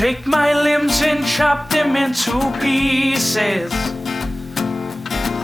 take my limbs and chop them into pieces.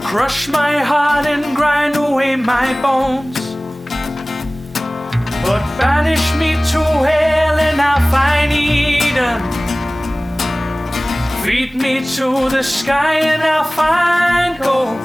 Crush my heart and grind away my bones. But banish me to hell and I'll find Eden. Feed me to the sky and I'll find gold.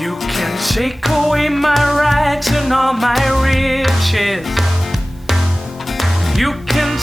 You can take away my rights and all my riches. You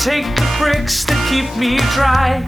take the bricks that keep me dry.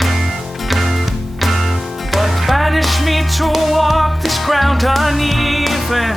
But banish me to walk this ground uneven.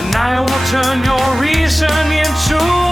And I will turn your reason into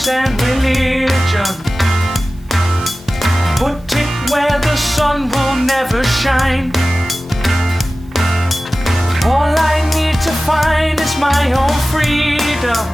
science and religion, put it where the sun will never shine. All I need to find is my own freedom.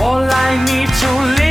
All I need to live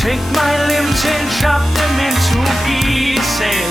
Take my limbs and chop them into pieces.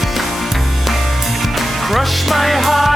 Crush my heart